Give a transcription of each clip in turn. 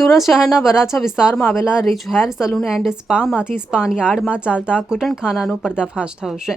સુરત શહેરના વરાછા વિસ્તારમાં આવેલા રિચ હેર સલૂન એન્ડ સ્પામાંથી સ્પાનયાર્ડમાં ચાલતા કુટણખાનાનો પર્દાફાશ થયો છે.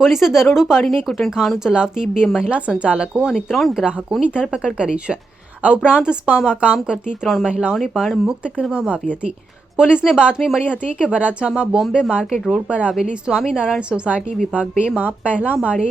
પોલીસે દરોડો પાડીને કૂટણખાનું ચલાવતી બે મહિલા સંચાલકો અને ત્રણ ગ્રાહકોની ધરપકડ કરી છે. આ ઉપરાંત સ્પામાં કામ કરતી ત્રણ મહિલાઓને પણ મુક્ત કરવામાં આવી હતી. પોલીસને બાતમી મળી હતી કે વરાછામાં બોમ્બે માર્કેટ રોડ પર આવેલી સ્વામિનારાયણ સોસાયટી વિભાગ બેમાં પહેલા માળે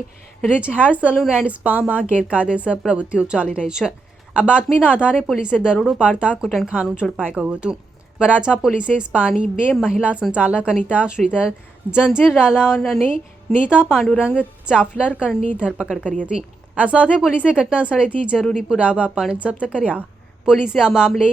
રિચ હેર સલૂન એન્ડ સ્પામાં ગેરકાયદેસર પ્રવૃત્તિઓ ચાલી રહી છે. આ બાતમીના આધારે પોલીસે દરોડો પાડતા કૂટણખાનું ઝડપાઈ ગયું હતું. વરાછા પોલીસે સ્પાની બે મહિલા સંચાલક અનિતા, શ્રીધર જંજીરરાલા અને નીતા પાંડુરંગ ચાફલરકરની ધરપકડ કરી હતી. આ સાથે પોલીસે ઘટના સ્થળેથી જરૂરી પુરાવા પણ જપ્ત કર્યા. પોલીસે આ મામલે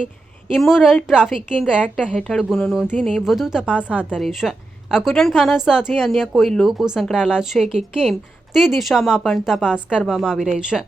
ઇમોરલ ટ્રાફિકિંગ એક્ટ હેઠળ ગુનો નોંધીને વધુ તપાસ હાથ ધરી છે. આ કુટણખાના સાથે અન્ય કોઈ લોકો સંકળાયેલા છે કે કેમ તે દિશામાં પણ તપાસ કરવામાં આવી રહી છે.